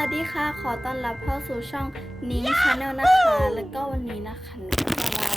วัสดีค่ะ ขอต้อนรับเข้าสู่ช่องนิ้งชาแนลนะคะ แล้วก็วันนี้นะคะหนูก็จะมา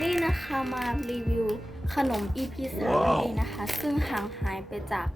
นี่นะคะมารีวิวขนม EP 3นั่นเองนะคะ ซึ่งห่างหายไปจาก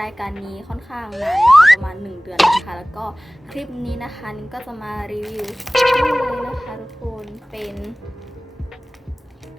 รายการนี้ค่อนข้างนานนะคะประมาณ 1 เดือนนะคะ แล้วก็คลิปนี้นะคะนิ้งก็จะมารีวิวนี่เลยนะคะทุกคนเป็น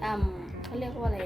อืมเขาเรียกว่าอะไร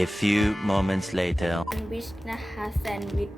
A few moments later. แซนด์วิชนะคะแซนด์วิช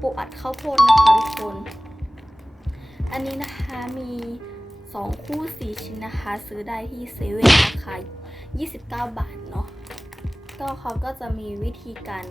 ปูอัดข้าวโพดนะคะทุกคน อันนี้นะคะมี 2 คู่ 4 ชิ้นนะคะ ซื้อได้ที่เซเว่นราคา29 บาทเนาะก็เขาก็จะมีวิธีการ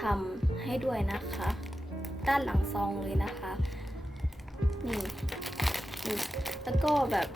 ทำให้ด้วยนะคะ ด้านหลังซองเลยนะคะนี่นี่แล้วก็แบบ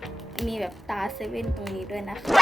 มีแบบตาเซเว่นตรงนี้ด้วยนะคะ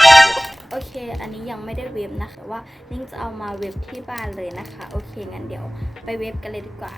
โอเค อันนี้ยังไม่ได้เวฟนะคะแต่ว่านิ่งจะเอามาเวฟที่บ้านเลยนะคะ โอเค งั้นเดี๋ยวไปเวฟกันเลยดีกว่า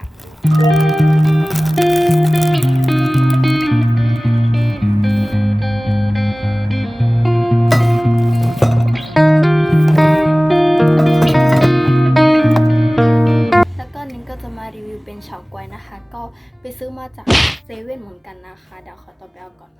แล้วก็นิ้งก็จะมารีวิวเป็นเฉาก๊วยนะคะ ก็ไปซื้อมาจากเซเว่นเหมือนกันนะคะ เดี๋ยวขอตัวไปเอาก่อน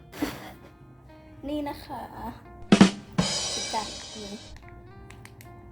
นี่นะคะ จัดนี้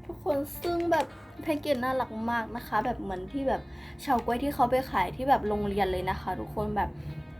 ทุกคนซึ่งแบบแพ็กเกจน่ารักมากนะคะ แบบเหมือนที่แบบเฉาก๊วยที่เขาไปขายที่แบบโรงเรียนเลยนะคะ ทุกคนแบบ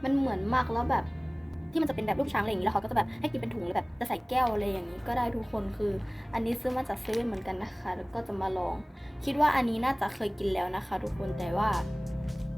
มันเหมือนมากแล้วแบบที่มันจะเป็นแบบรูปช้างอะไรอย่างนี้แล้วเขาก็จะแบบให้กินเป็นถุงหรือแบบจะใส่แก้วอะไรอย่างนี้ก็ได้ทุกคนคือ อันนี้ซื้อมาจากเซเว่นเหมือนกันนะคะ แล้วก็จะมาลอง คิดว่าอันนี้น่าจะเคยกินแล้วนะคะ ทุกคนแต่ว่า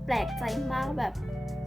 แปลกใจมากแบบ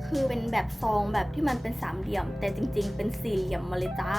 คือเป็นแบบซองแบบที่มันเป็นสามเหลี่ยม แต่จริง ๆ เป็นสี่เหลี่ยมมาเลยจ้า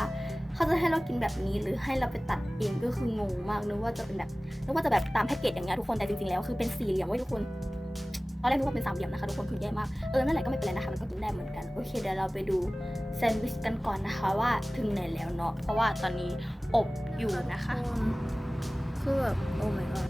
เขาจะให้เรากินแบบนี้หรือให้เราไปตัดเองก็คืองงมากนึกว่าจะเป็นแบบนึกว่าจะแบบตามแพ็กเกจอย่างเงี้ยทุกคนแต่จริงๆแล้วคือเป็นสี่เหลี่ยมไว้ทุกคนตอนแรกนึกว่าเป็นสามเหลี่ยมนะคะทุกคนคือแย่มากเออนั่นแหละก็ไม่เป็นไรนะคะมันก็กินได้เหมือนกันโอเคเดี๋ยวเราไปดูแซนด์วิชกันก่อนนะคะว่าถึงไหนแล้วเนาะเพราะว่าตอนนี้อบอยู่นะคะ คือแบบโอ้ my god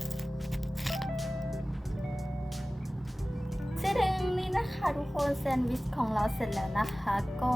ค่ะทุกคนแซนด์วิชของเราเสร็จแล้วนะคะก็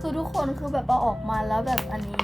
คือทุกคนคือแบบเอาออกมาแล้วแบบอันนี้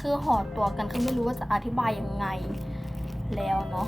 คือห่อตัวกันคือไม่รู้ว่าจะอธิบายยังไงแล้วเนาะ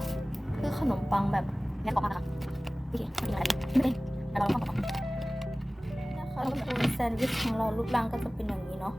คือขนมปังแบบแน่นออกมาค่ะโอเคไม่เป็นไรไม่เป็นเราต้องต่อนะคะทุกคนแซนด์วิชของเรารูปร่างก็จะเป็นอย่างนี้เนาะ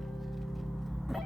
แบบ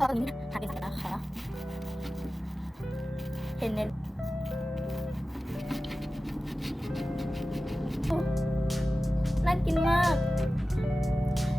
ตอนนี้หันอีกนะคะเห็นใน น่ากินมาก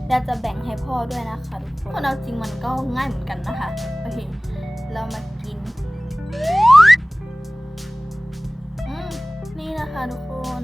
เดี๋ยวจะแบ่งให้พ่อด้วยนะคะทุกคนคนเอาจริงมันก็ง่ายเหมือนกันนะคะ โอเค เรามากิน อืม นี่นะคะทุกคน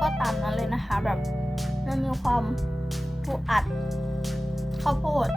ก็ตามนั้นเลยนะคะแบบมันมีความปูอัด ข้าวโพด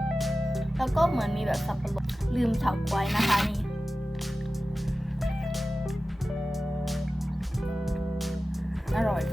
แล้วก็เหมือนมีแบบสับปะรดลืมเฉาก๊วยนะคะนี่อร่อย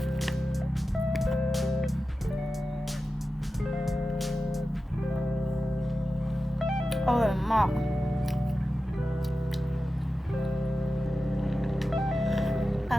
อร่อยมาก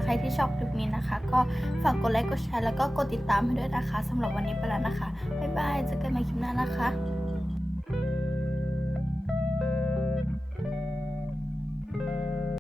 ใครที่ชอบคลิปนี้นะคะ ก็ฝากกดไลค์กดแชร์แล้วก็กดติดตามให้ด้วยนะคะสำหรับวันนี้ไปแล้วนะคะบ๊ายบายเจอกันในคลิปหน้านะคะ